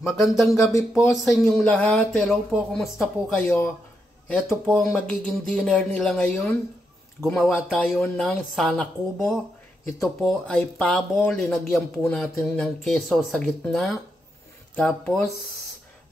Magandang gabi po sa inyong lahat. Hello po, kumusta po kayo? Ito po ang magiging dinner nila ngayon. Gumawa tayo ng sana kubo. Ito po ay pabo. Linagyan po natin ng keso sa gitna. Tapos,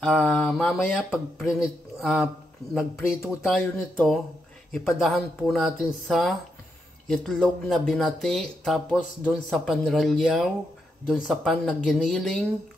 uh, mamaya pag prinit, uh, nagprito tayo nito, ipadahan po natin sa itlog na binati. Tapos, dun sa panralyaw, dun sa pan na giniling,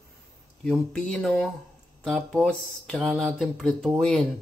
yung pino, tapos tsaka natin prituin.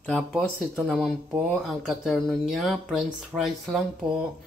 Tapos ito naman po ang katerno niya, french fries lang po.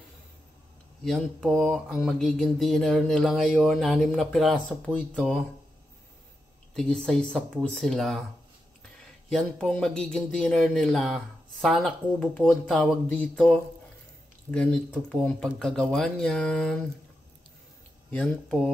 Yan po ang magiging dinner nila ngayon. Anim na piraso po ito. Tigisa-isa po sila. Yan po ang magiging dinner nila. Sana kubo po ang tawag dito. Ganito po ang pagkagawa niyan. Yan po.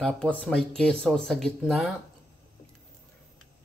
Tapos may keso sa gitna.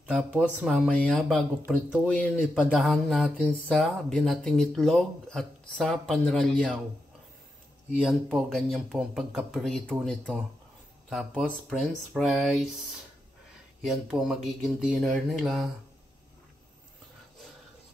Tapos mamaya bago prituin, ipadahan natin sa binating itlog at sa panralyaw. Yan po, ganyan po ang pagkaprito nito. Tapos french fries. Yan po magiging dinner nila.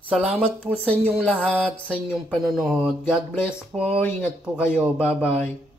Salamat po sa inyong lahat, sa inyong panonood. God bless po. Ingat po kayo. Bye-bye.